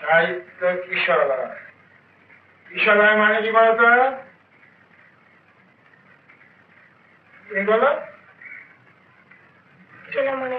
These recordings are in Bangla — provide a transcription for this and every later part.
সাহিত্য কিশোরয় কিশোরয় মানে কি বলতো? বলো? মানে?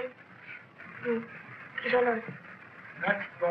নেক্সট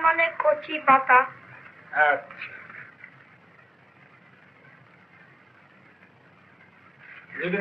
মানে কচি পাতা। আচ্ছা।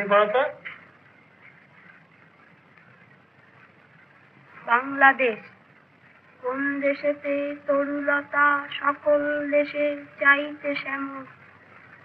বলতো বাংলাদেশ। কোন দেশেতে তরুলতা সকল দেশে চাইতে শ্যামল,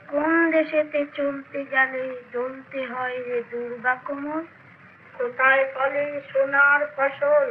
কোন দেশেতে চলতে গেলে জ্বলতে হয় রে দুর্গা কোমল কোথায় ফলে সোনার ফসল,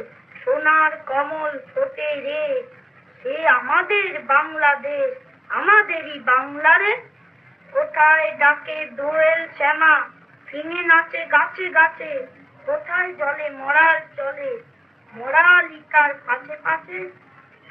সোনার কমল ফোটে রে? সে আমাদের বাংলাদেশ, আমাদেরই বাংলারে কোথায় ডাকে দোয়েল শ্যামা, ফিঙে নাচে গাছে গাছে, কোথায় জলে মরার চলে?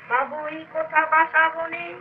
বাবুই কোথা বাসা বনে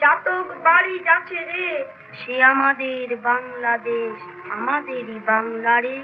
জাতক বাড়ি যাচ্ছে রে। সে আমাদের বাংলাদেশ, আমাদেরই বাংলারে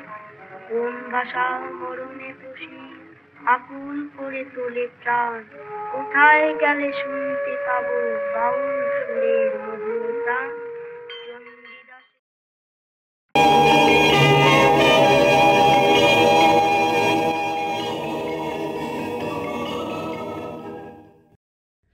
কোন ভাষা মরণে পুষি আকুল করে তোলে প্রাণ? কোথায় গেলে শুনতে পাবো বাউল সুরের মধুর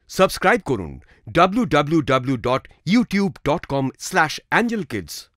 সাবস্ক্রাইব করুন www.youtube.com/angelkids